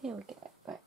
here we go. Right.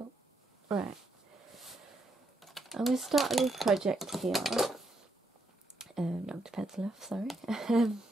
Oh, right. I'm going to start a new project here. Um, knocked a pencil off, sorry. Um,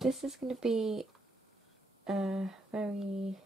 this is going to be a very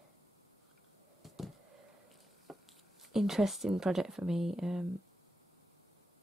interesting project for me. Um,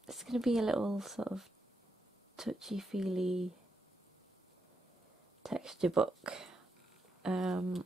it's going to be a little sort of touchy feely texture book, um,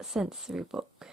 sensory book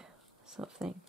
sort of thing.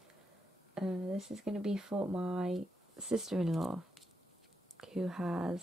Uh, this is going to be for my sister in law who has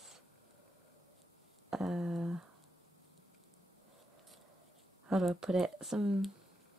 uh, how do I put it? Some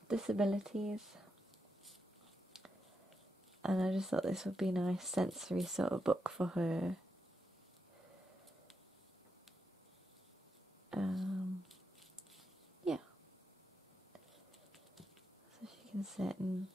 disabilities. And I just thought this would be a nice sensory sort of book for her. Um, yeah. So she can sit and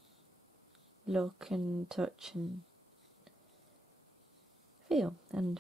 look and touch and feel. And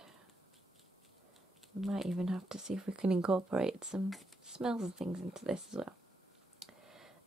we might even have to see if we can incorporate some smells and things into this as well.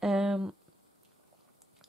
Um,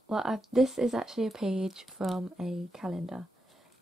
well, I've, this is actually a page from a calendar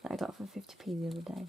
that I got for 50p the other day.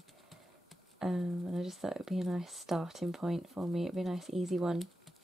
Um, and I just thought it would be a nice starting point for me. It'd be a nice, easy one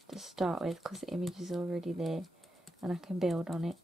to start with because the image is already there and I can build on it.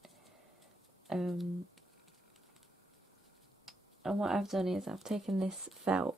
Um, and what I've done is I've taken this felt.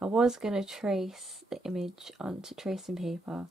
I was going to trace the image onto tracing paper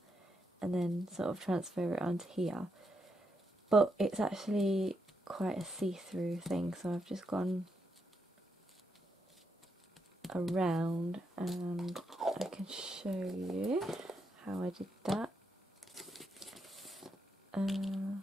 and then sort of transfer it onto here. But it's actually quite a see-through thing, so I've just gone around and I can show you how I did that. Uh,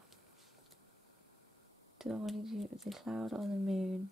do I want to do the cloud or the moon?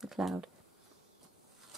The cloud.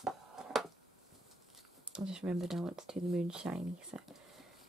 I just remembered I want to do the moon shiny, so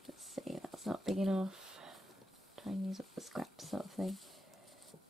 let's see, that's not big enough. Try and use up the scraps sort of thing.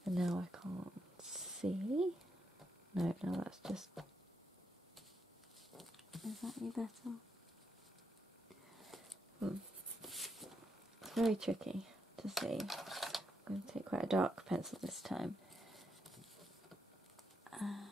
And now I can't see. No, no, that's just. Is that any better? Hmm. It's very tricky to see. I'm going to take quite a dark pencil this time. Uh,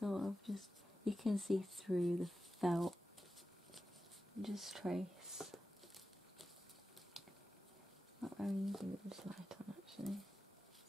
sort of just, you can see through the felt. Just trace. Not very easy with this light on actually.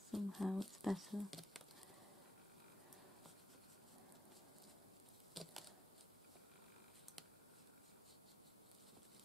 Somehow it's better.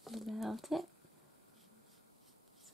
About it.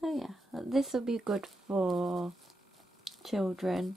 So yeah, this will be good for children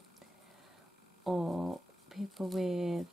or people with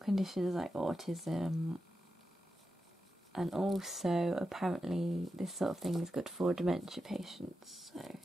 conditions like autism. And also apparently this sort of thing is good for dementia patients so.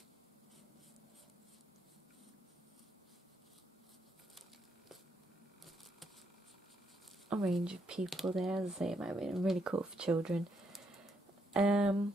A range of people there as I say it might really cool for children. Um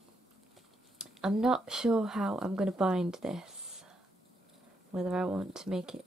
I'm not sure how I'm going to bind this whether I want to make it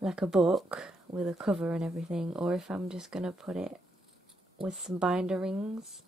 like a book with a cover and everything, or if I'm just going to put it with some binder rings.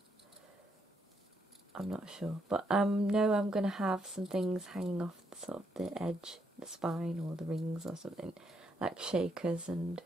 I'm not sure, but I um, know I'm going to have some things hanging off the, sort of the edge, the spine, or the rings, or something like shakers and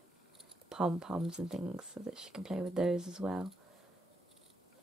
pom poms and things, so that she can play with those as well.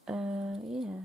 Uh, yeah.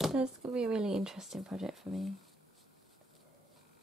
It's going to be a really interesting project for me,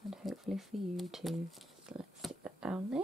and hopefully for you too. So let's stick that down there.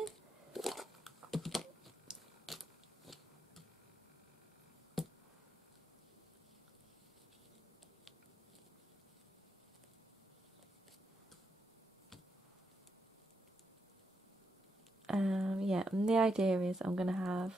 Um, yeah, and the idea is I'm going to have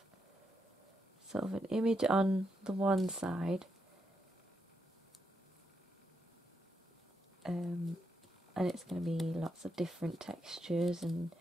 sort of an image on the one side. Um, and it's going to be lots of different textures and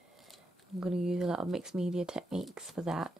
I'm going to use a lot of mixed media techniques for that.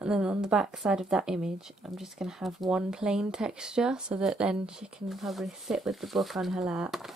And then on the back side of that image I'm just going to have one plain texture so that then she can probably sit with the book on her lap.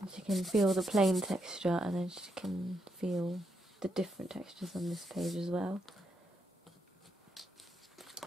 And she can feel the plain texture and then she can feel the different textures on this page as well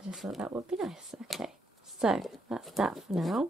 I just thought that would be nice. Okay, so that's that for now.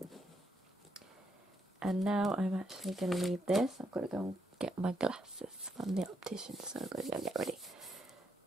And now I'm actually going to leave this. I've got to go and get my glasses from the optician, so I've got to go get ready.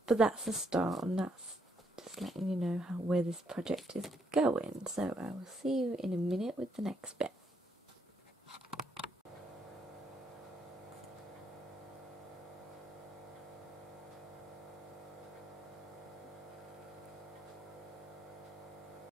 But that's the start, and that's just letting you know how where this project is going. So I will see you in a minute with the next bit.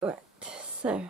Right, so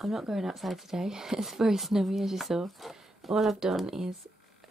I'm not going outside today. It's very snowy as you saw. All I've done is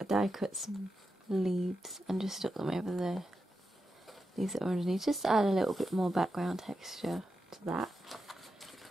die cut some leaves and just stuck them over the leaves that are underneath, just to add a little bit more background texture to that.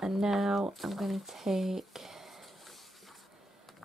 And now I'm going to take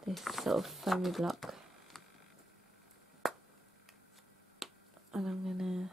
this sort of foamy block and I'm going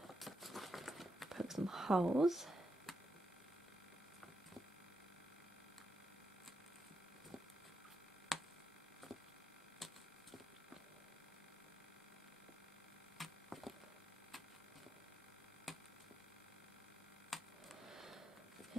to poke some holes.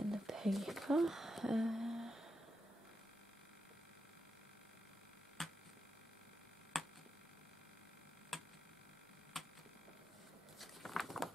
in the paper. Uh,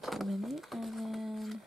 two minutes, and then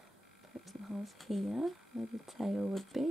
put some holes here where the tail would be.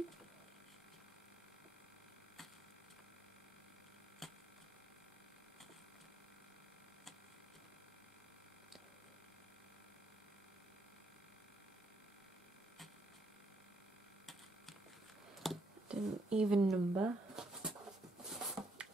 an even number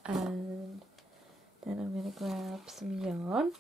and then I'm going to grab some yarn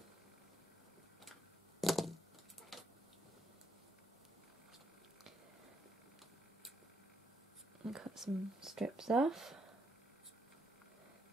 and cut some strips off.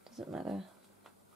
Doesn't matter.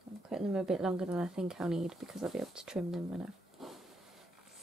I'm cutting them a bit longer than I think I'll need because I'll be able to trim them when I've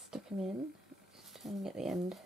stuck them in. Just trying to get the end.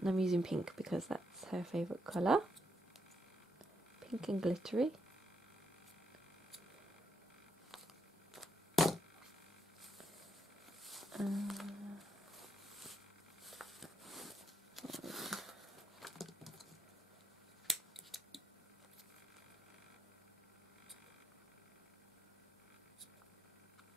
And I'm using pink because that's her favourite colour. Pink and glittery. Uh,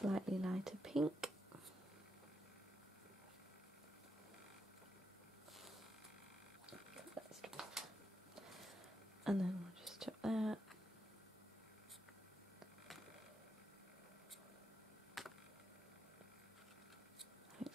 slightly lighter pink. And then we'll just chop that.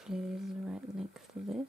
Hopefully the right length for this.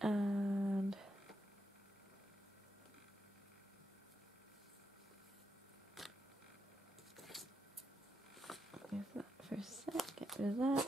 And for a sec, get rid of that.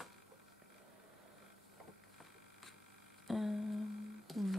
Um, hmm.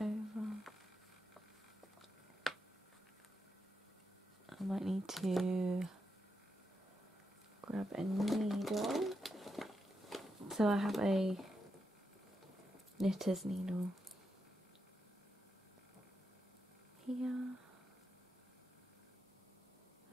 over. I might need to grab a needle. So I have a knitter's needle here.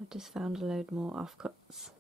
I've just found a load more offcuts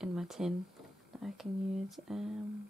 in my tin that I can use. Um,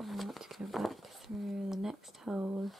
I want to go back through the next hole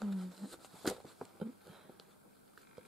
so that, oh,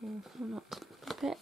careful not to bit.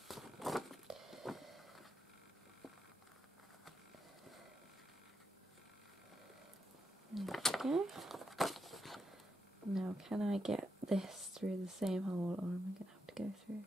Now, can I get this through the same hole, or am I going to have to go through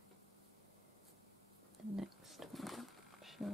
the next one? Sure.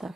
sorry.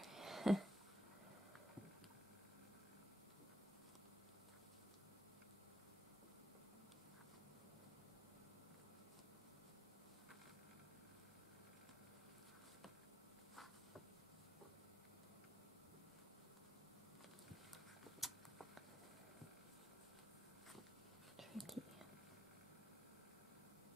Okay.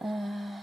Uh,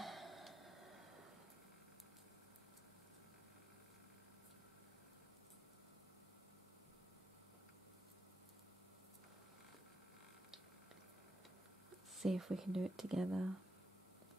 let's see if we can do it together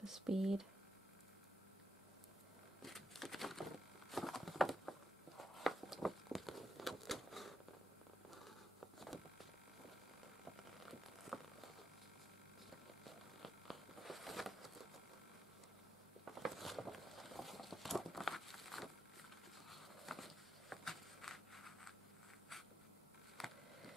for speed.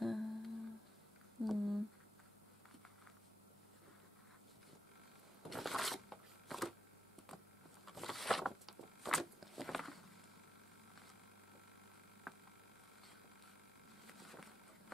Uh, hmm.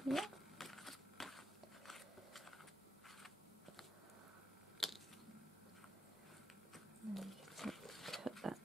Yeah. And then you can take-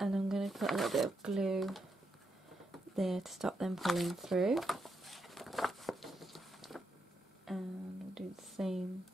and I'm going to put a little bit of glue there to stop them pulling through. And do the same.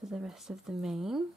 For the rest of the mane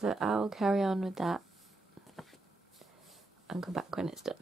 So I'll carry on with that and come back when it's done.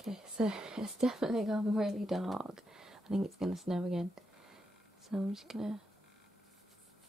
Okay, so it's definitely gone really dark. I think it's going to snow again. So I'm just going to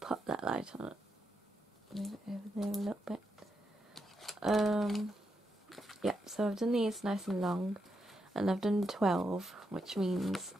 pop that light on it. Move it over there a little bit. Um, yeah, so I've done these nice and long. And I've done 12, which means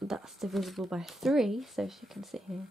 that's divisible by 3. So she can sit here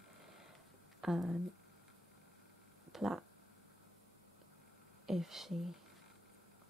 and plait if she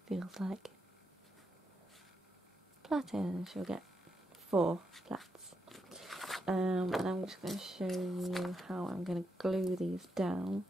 feels like plaiting and she'll get four plats. Um, and I'm just going to show you how I'm going to glue these down.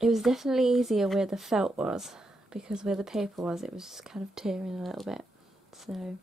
It was definitely easier where the felt was because where the paper was it was just kind of tearing a little bit. So you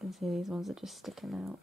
can see these ones are just sticking out.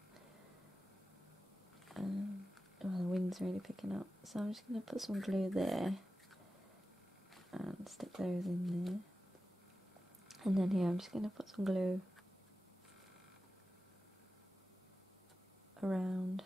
Um, well, the wind's really picking up. So I'm just going to put some glue there and stick those in there. And then here I'm just going to put some glue around.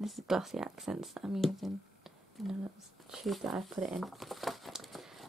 This is glossy accents that I'm using in a little tube that I've put it in.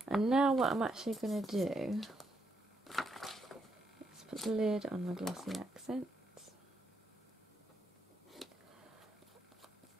And now what I'm actually going to do is put the lid on my glossy accent.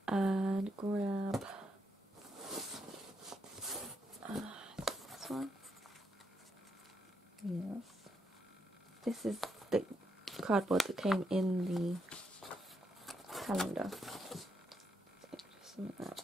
And grab uh, this one. Yes, this is the cardboard that came in the calendar. Just that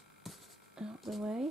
out the way.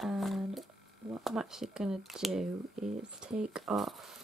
And what I'm actually going to do is take off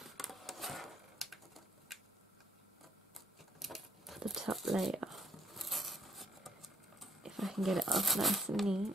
top layer if I can get it off nice and neat.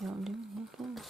See what I'm doing here. Can I?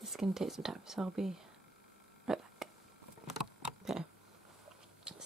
This is going to take some time, so I'll be right back. Okay.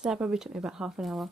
So that probably took me about half an hour.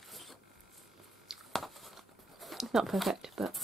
It's not perfect, but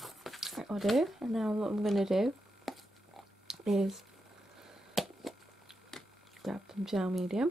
it will do. And now what I'm going to do is grab some gel medium.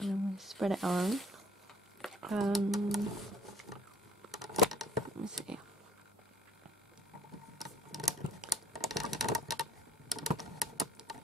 And I'm going to spread it on. Um, let me see.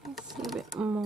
Let's see a bit more.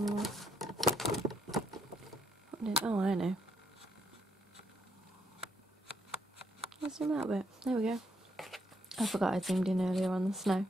What did- Oh, I know. Let's out. There we go. I forgot I zoomed in earlier on the snow.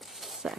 So.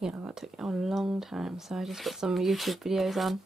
Yeah, that took a long time, so I just put some YouTube videos on.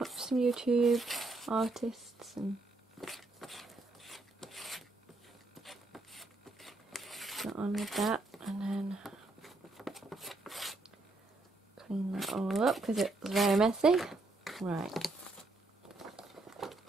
Watch some YouTube artists and on with that, and then clean that all up because it was very messy. Right,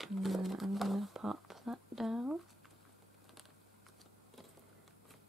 and then I'm gonna pop that down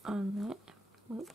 on. Oop.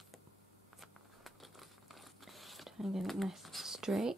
Try and get it nice and straight.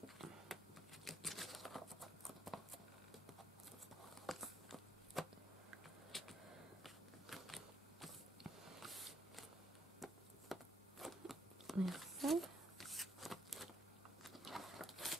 Okay.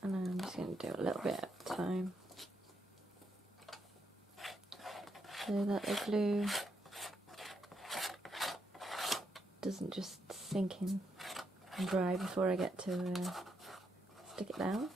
And then I'm just going to do a little bit at a time. So that the glue doesn't just sink in and dry before I get to uh, stick it down.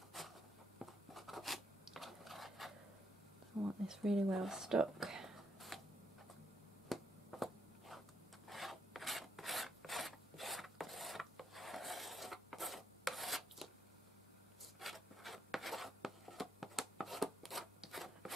I want this really well stuck.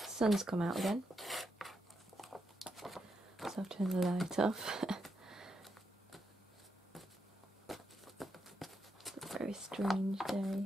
Sun's come out again. So I've turned the light off. It's a very strange day.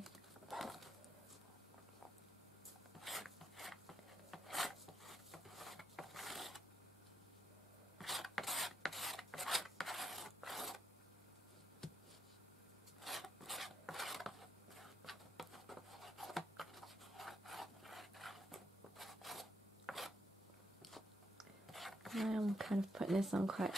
I am kind of putting this on quite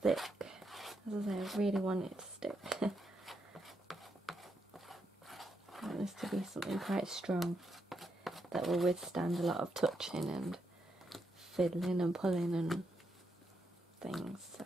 thick. As I say, I really want it to stick. I want this to be something quite strong that will withstand a lot of touching and fiddling and pulling and things. So.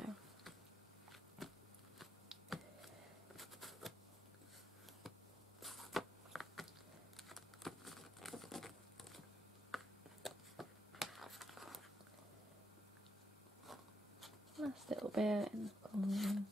Last little bit in the corner,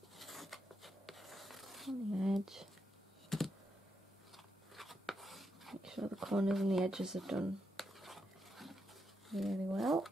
on the edge. Corners and the edges are done really well.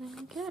There we go.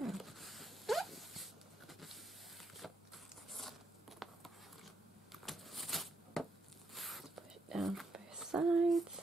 Push it down both sides.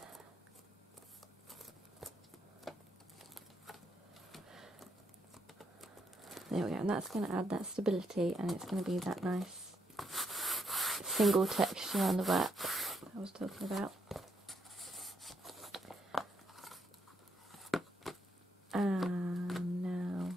There we go, and that's going to add that stability and it's going to be that nice single texture on the back that I was talking about. And now,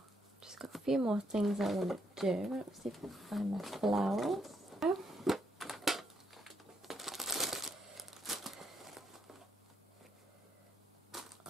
just got a few more things I want to do. Let me see if I can find my flowers. Oh.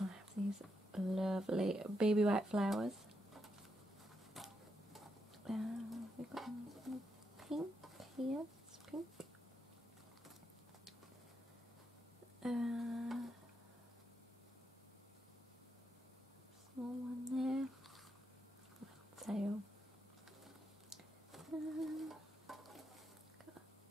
I have these lovely baby white flowers. Uh, we've got some pink. It's pink. Uh, small one there. Tail.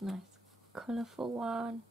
A nice colourful one.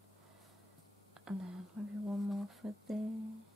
And then maybe one more for there.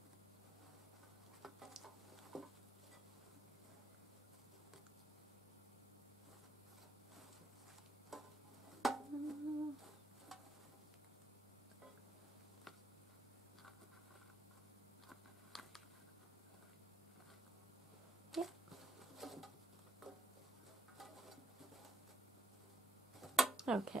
Okay.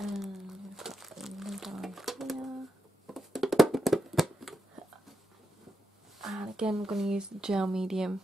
And we've got the lid on here. And again, I'm going to use the gel medium.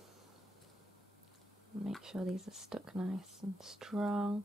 Make sure these are stuck nice and strong.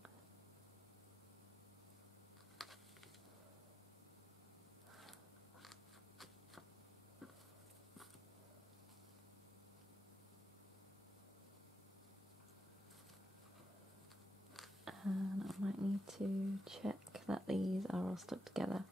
And I might need to check that these are all stuck together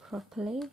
properly.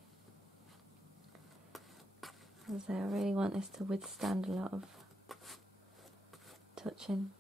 Because I really want this to withstand a lot of touching.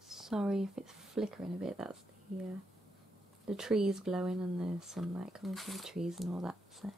Sorry if it's flickering a bit, that's the uh, the trees blowing and the sunlight coming through the trees and all that. So.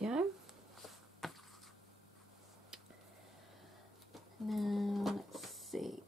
Go. Now let's see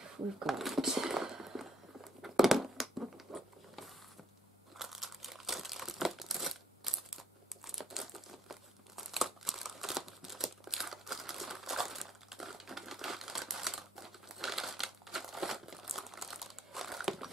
if we've got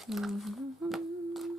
Mhm.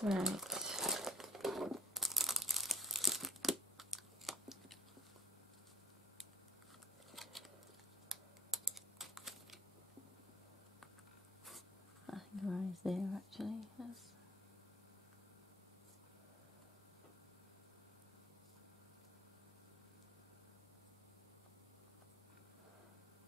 Right. I think the rise there actually. That's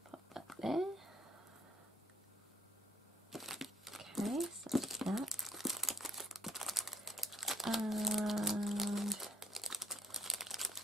pop that there. Okay, so that's that. And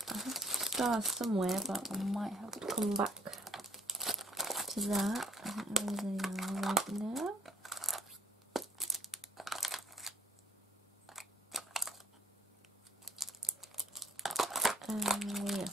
I have stars somewhere, but I might have to come back to that. I don't know where they are right now. Uh, yes.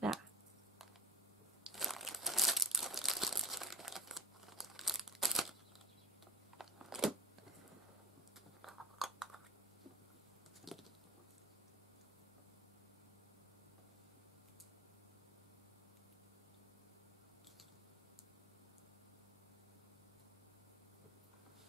That.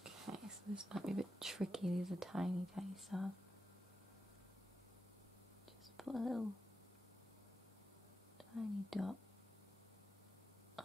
Okay, so This might be a bit tricky, these are tiny tiny so just put a little tiny dot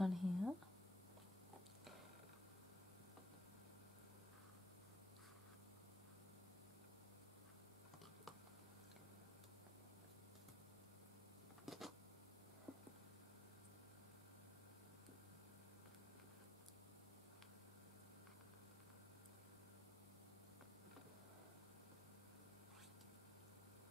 on here.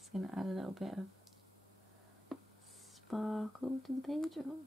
Is going to add a little bit of sparkle to the page. Oh.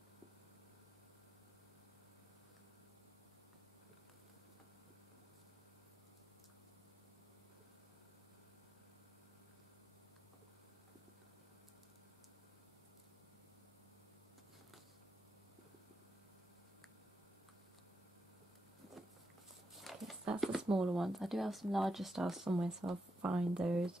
That's the smaller ones. I do have some larger stars somewhere, so I'll find those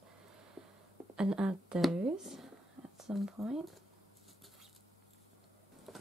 and add those at some point.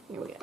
Here we go.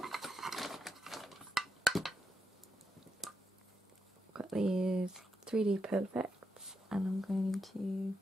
Got these 3D perfects, and I'm going to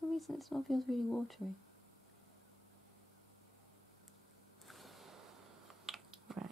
Hmm. Reason, it still feels really watery. Right.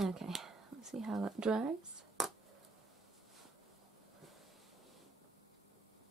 Okay, let's see how that dries.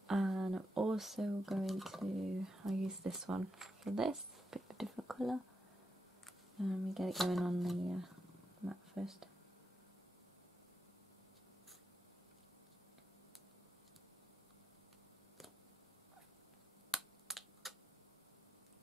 And I'm also going to, I'll use this one for this, a bit of a different colour. And me get it going on the uh, mat first.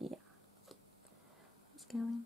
Yeah, it's going.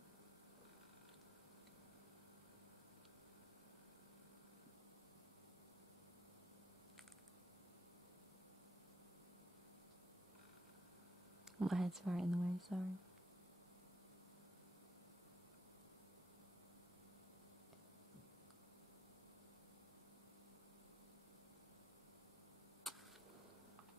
My head's right in the way, sorry.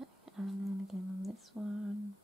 Okay, and then again on this one.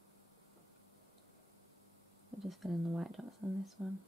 I'll just fill in the white dots on this one.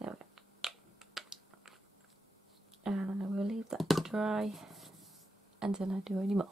There we go. And I will dry until I do any more.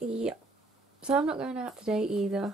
Yeah. So I'm not going out today either.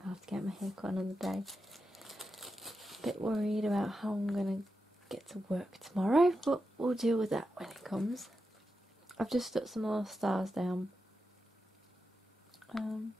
I'll have to get my hair cut another day. Bit worried about how I'm gonna get to work tomorrow, but we'll deal with that when it comes. I've just stuck some more stars down. Um,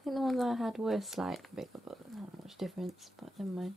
I think the ones I had were slightly bigger, but not much difference, but never mind.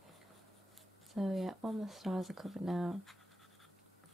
So yeah, all my stars are covered now.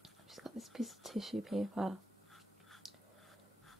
I've just got this piece of tissue paper.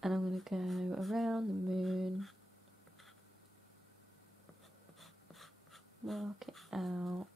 And I'm going to go around the moon. Mark it out.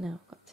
Now I've got to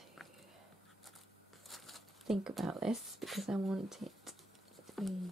think about this because I want it to be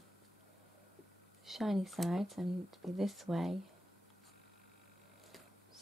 shiny side, so I need it to be this way.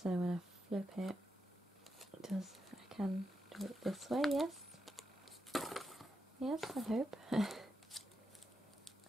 So when I flip it, it does, I can do it this way, yes? Yes, I hope. and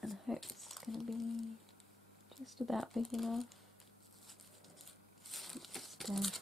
I hope it's going to be just about big enough. Just, uh,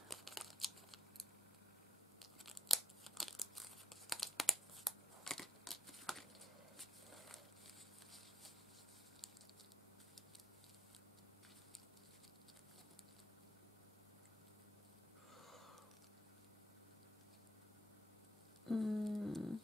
Mm,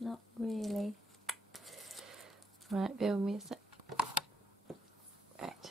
not really. Right, bear with me a sec. Right.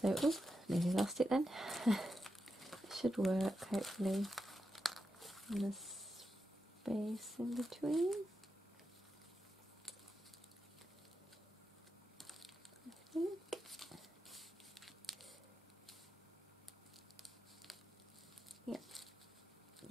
So, oh, nearly lost it then. it should work. In the space in between. I think.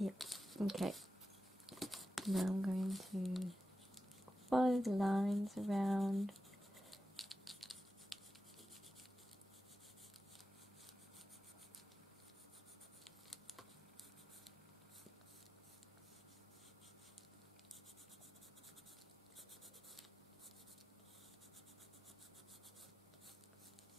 Yep. Okay. Now I'm going to follow the lines around.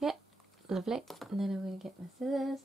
Yep, And then I'm going to get my scissors.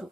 Oh.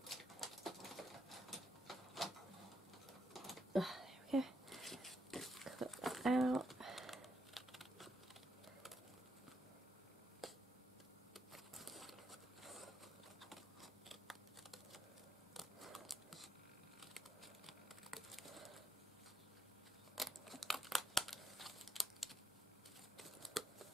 Ah, there we go. Cut that out.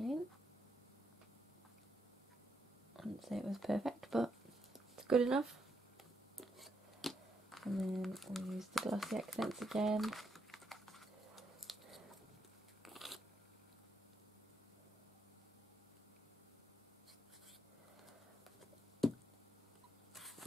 Brilliant. I wouldn't say it was perfect, but it's good enough. And then we'll use the glossy accents again.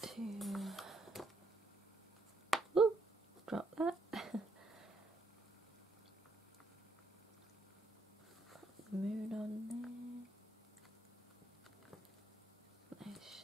To Ooh, drop that. moon on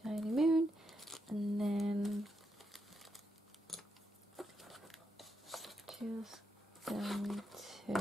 shiny moon. And then just going to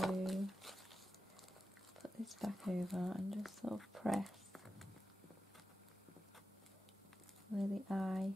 put this back over and just sort of press where the eye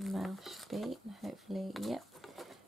and mouth should be and hopefully yep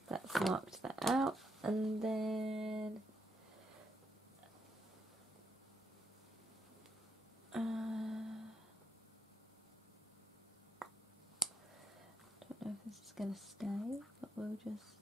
that's marked that out and then Uh, don't know if this is going to stay, but we'll just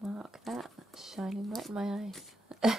mark that. That's shining right in my eyes. there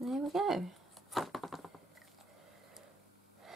we go.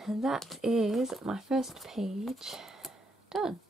And that is my first page done.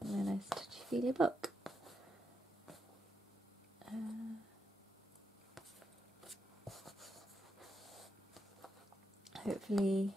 And a nice touchy feely book. Uh, hopefully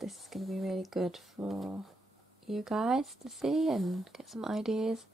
this is going to be really good for you guys to see and get some ideas.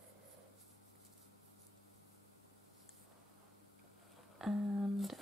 And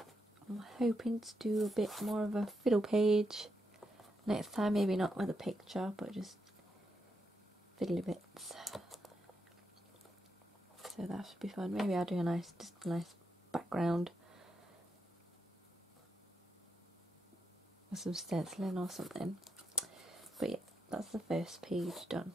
I'm hoping to do a bit more of a fiddle page next time, maybe not with a picture, but just fiddly bits. So that should be fun. Maybe I'll do a nice, just a nice background with some stenciling or something. But yeah, that's the first page done.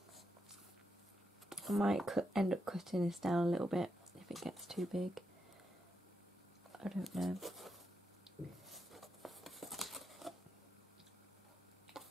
I might cut, end up cutting this down a little bit if it gets too big. I don't know.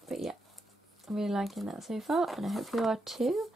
But yeah, I'm really liking that so far, and I hope you are too.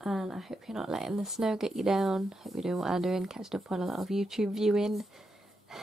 And I hope you're not letting the snow get you down. Hope you're doing what I'm doing, catching up on a lot of YouTube viewing.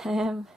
Um,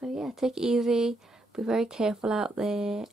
so yeah, take it easy. Be very careful out there.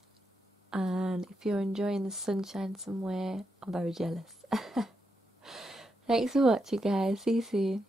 And if you're enjoying the sunshine somewhere, I'm very jealous. Thanks for watching, guys. See you soon.